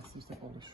que isto é para o lixo.